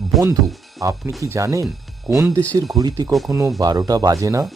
বন্ধু, আপনি কি জানেন কোন দেশের ঘড়িতে কখনো বারোটা বাজে না?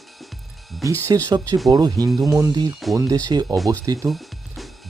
বিশ্বের সবচেয়ে বড় হিন্দু মন্দির কোন দেশে অবস্থিত?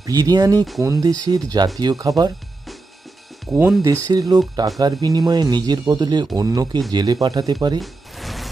বিরিয়ানি কোন দেশের জাতীয় খাবার? কোন দেশের লোক টাকার বিনিময়ে নিজের বদলে অন্যকে জেলে পাঠাতে পারে?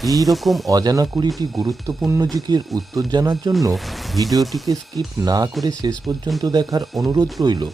এই রকম অজানা কুড়িটি গুরুত্বপূর্ণ জিকের উত্তর জানার জন্য ভিডিওটিকে স্কিপ না করে শেষ পর্যন্ত দেখার অনুরোধ রইল।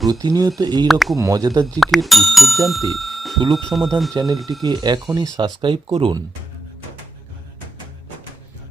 প্রতিনিয়ত এই রকম মজাদার জিকের উত্তর জানতে সুলুক সমাধান চ্যানেলটিকে এখনই সাবস্ক্রাইব করুন।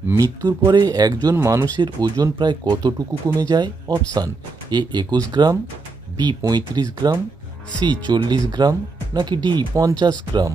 মৃত্যুর পরে একজন মানুষের ওজন প্রায় কতটুকু কমে যায়? অপশান, এ একুশ গ্রাম, বি পঁয়ত্রিশ গ্রাম, সি চল্লিশ গ্রাম, নাকি ডি পঞ্চাশ গ্রাম?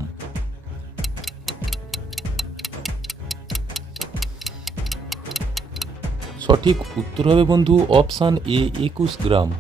সঠিক উত্তর হবে বন্ধু, অপশান, এ একুশ গ্রাম।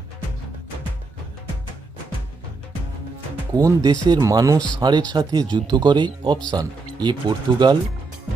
কোন দেশের মানুষ ষাঁড়ের সাথে যুদ্ধ করে? Option A Portugal,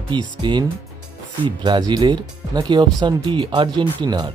B Spain, C ব্রাজিলের, নাকি অপশান ডি আর্জেন্টিনার?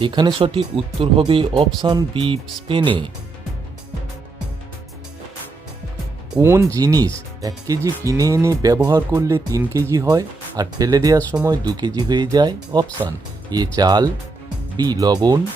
এখানে সঠিক উত্তর হবে অপশান বি স্পেনে। কোন জিনিস এক কেজি কিনে এনে ব্যবহার করলে তিন কেজি হয়? আর ফেলে দেওয়ার সময় দু কেজি হয়ে যায়? অপশান এ চাল, বি লবণ,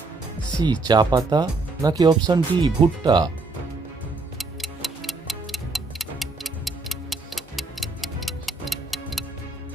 সি চা পাতা, নাকি অপশান ডি ভুট্টা?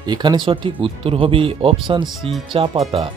এখানে সঠিক উত্তর হবে অপশান সি চা পাতা।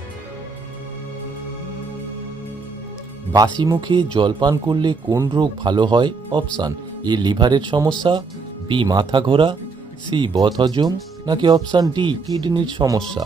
বাসি মুখে জলপান করলে কোন রোগ ভালো হয়? অপশান এ লিভারের সমস্যা, বি মাথা ঘোরা, সি বদহজম, নাকি অপশান ডি কিডনির সমস্যা?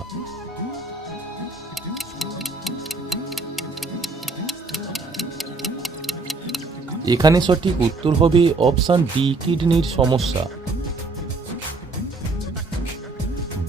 এখানে সঠিক উত্তর হবে অপশান ডি কিডনির সমস্যা।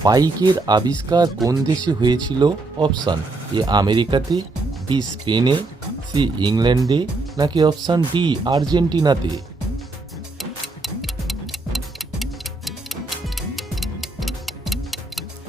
বাইকের আবিষ্কার কোন দেশে হয়েছিল? অপশান এ, আমেরিকাতে, বি, স্পেনে, সি, ইংল্যান্ডে, নাকি অপশান ডি, আর্জেন্টিনাতে?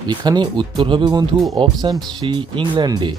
এখানে উত্তর হবে বন্ধু অপশান সি, ইংল্যান্ডে।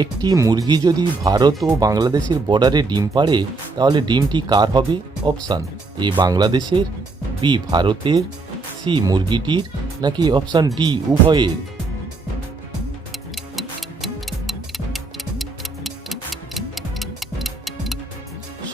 একটি মুরগি যদি ভারত ও বাংলাদেশের বর্ডারে ডিম পাড়ে, তাহলে ডিমটি কার হবে? অপশান এ বাংলাদেশের বি ভারতের সি মুরগিটির, নাকি অপশান ডি উভয়ের?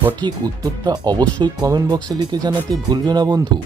সঠিক উত্তরটা অবশ্যই কমেন্ট বক্সে লিখে জানাতে ভুলবে না বন্ধু।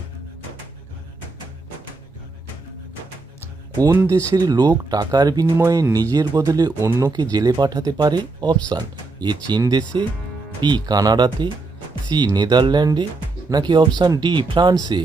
কোন দেশের লোক টাকার বিনিময়ে নিজের বদলে অন্যকে জেলে পাঠাতে পারে? অপশান, এ চীন দেশে, বি কানাডাতে, সি নেদারল্যান্ডে, নাকি অপশান ডি ফ্রান্সে?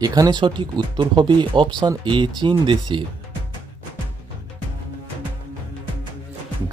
এখানে সঠিক উত্তর হবে অপশান এ, চীন দেশের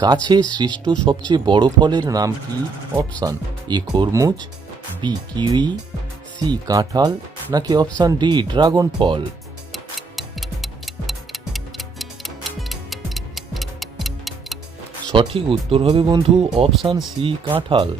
গাছে সৃষ্ট সবচেয়ে বড় ফলের নাম কি? অপশান, এ খরমুজ, বি কিউই সি কাঁঠাল নাকি অপশান ডি ড্রাগন ফল? সঠিক উত্তর হবে বন্ধু অপশান সি কাঁঠাল।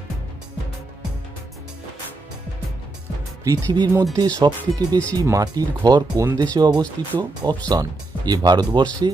পৃথিবীর মধ্যে সব থেকে বেশি মাটির ঘর কোন দেশে অবস্থিত? অপশান, এ ভারতবর্ষে,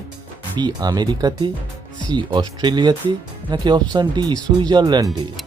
বি আমেরিকাতে, সি অস্ট্রেলিয়াতে নাকি অপশান ডি সুইজারল্যান্ডে?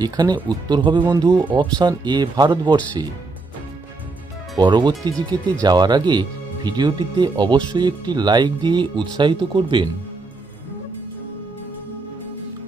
এখানে উত্তর হবে বন্ধু অপশান এ, ভারতবর্ষে। পরবর্তী জিকেতে যাওয়ার আগে ভিডিওটিতে অবশ্যই একটি লাইক দিয়ে উৎসাহিত করবেন।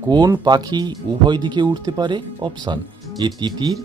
কোন পাখি উভয় দিকে উঠতে পারে? অপশান এ, তিতির,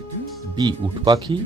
বি, উট পাখি,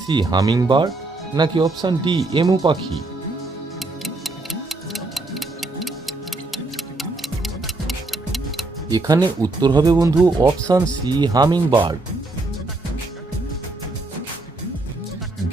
সি হামিং বার্ড নাকি অপশান ডি, এমু পাখি? এখানে উত্তর হবে বন্ধু অপশান সি হামিং বার্ড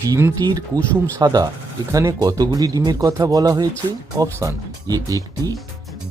ডিমটির কুসুম সাদা। এখানে কতগুলি ডিমের কথা বলা হয়েছে? অপশান এ একটি,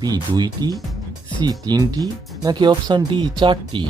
বি দুইটি, সি তিনটি, নাকি অপশান ডি চারটি?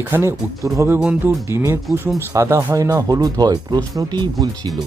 এখানে উত্তর হবে বন্ধু, ডিমের কুসুম সাদা হয় না, হলুদ হয়। প্রশ্নটিই ভুল ছিল।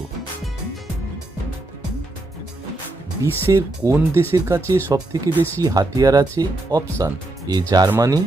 বিশ্বের কোন দেশের কাছে সবথেকে বেশি হাতিয়ার আছে? Option A Germany,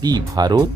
B Bharat,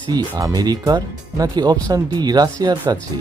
C আমেরিকার, নাকি অপশান ডি রাশিয়ার কাছে?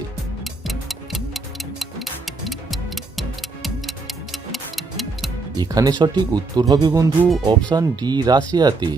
এখানে সঠিক উত্তর হবে বন্ধু অপশান ডি রাশিয়াতে।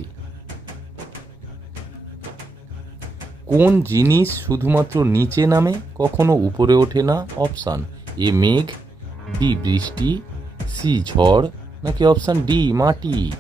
কোন জিনিস শুধুমাত্র নিচে নামে, কখনো উপরে ওঠে না? অপশান এ মেঘ, বি বৃষ্টি সি ঝড় নাকি অপশান ডি মাটি?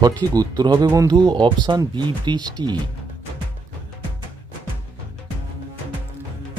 সঠিক উত্তর হবে বন্ধু অপশান বি বৃষ্টি।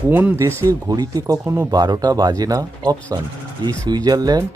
কোন দেশের ঘড়িতে কখনো বারোটা বাজে না? অপশান এ সুইজারল্যান্ড,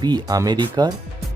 বি আমেরিকার,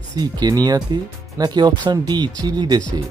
সি কেনিয়াতে, নাকি অপশান ডি চিলি দেশে?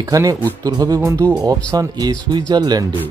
এখানে উত্তর হবে বন্ধু অপশান এ, সুইজারল্যান্ডে।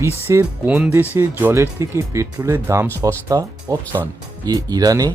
বিশ্বের কোন দেশে জলের থেকে পেট্রোলের দাম সস্তা? অপশান এ, ইরানে,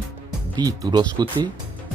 বি, তুরস্কতে,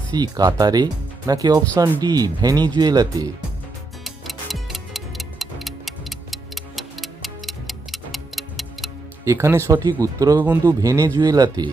সি, কাতারে, নাকি অপশান ডি, ভেনিজুয়েলাতে? এখানে সঠিক উত্তর হবে বন্ধু ভেনেজুয়েলাতে।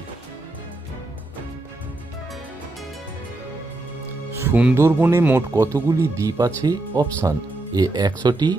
সুন্দরবনে মোট কতগুলি দ্বীপ আছে? অপশান এ একশোটি,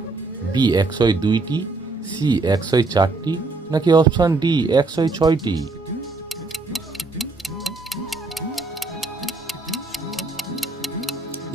বি একশো দুইটি, সি একশো চারটি, নাকি অপশান ডি একশো ছয়টি?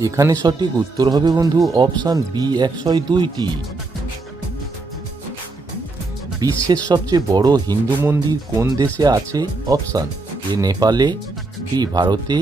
এখানে সঠিক উত্তর হবে বন্ধু অপশান বি একশো দুইটি। বিশ্বের সবচেয়ে বড় হিন্দু মন্দির কোন দেশে আছে? অপশান এ নেপালে, বি ভারতে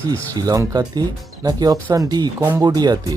সি, শ্রীলঙ্কাতে নাকি অপশান ডি কম্বোডিয়াতে?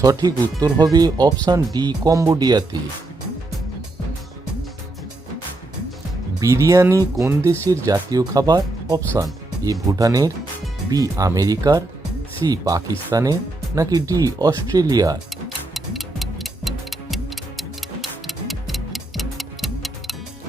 সঠিক উত্তর হবে অপশান ডি কম্বোডিয়াতে। বিরিয়ানি কোন দেশের জাতীয় খাবার? অপশান এ ভুটানের বি আমেরিকার সি পাকিস্তানের, নাকি ডি অস্ট্রেলিয়ার?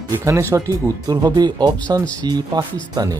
এখানে সঠিক উত্তর হবে অপশান সি, পাকিস্তানে।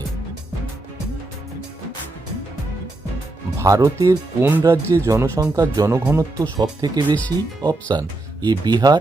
ভারতের কোন রাজ্যে জনসংখ্যার জনঘনত্ব সব থেকে বেশি? অপশান এ, বিহার,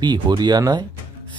বি, হরিয়ানায়,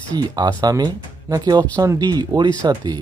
সি, আসামে, নাকি অপশান ডি, ওড়িশাতে?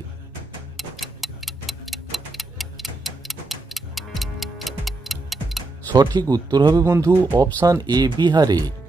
সঠিক উত্তর হবে বন্ধু অপশান এ, বিহারে।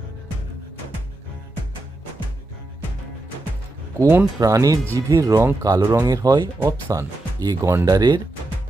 কোন প্রাণীর জিভের রং কালো রঙের হয়? অপশান, এ গন্ডারের,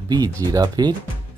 বি জিরাফের,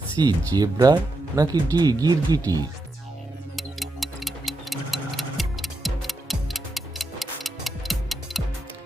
সি জেব্রার, নাকি ডি গিরগিটির?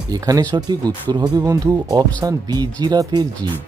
এখানে সঠিক উত্তর হবে বন্ধু, অপশান বি জিরাফের জিভ।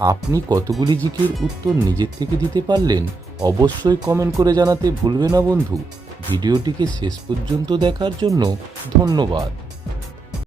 আপনি কতগুলি জিকের উত্তর নিজের থেকে দিতে পারলেন? অবশ্যই কমেন্ট করে জানাতে ভুলবে না বন্ধু। ভিডিওটিকে শেষ পর্যন্ত দেখার জন্য ধন্যবাদ।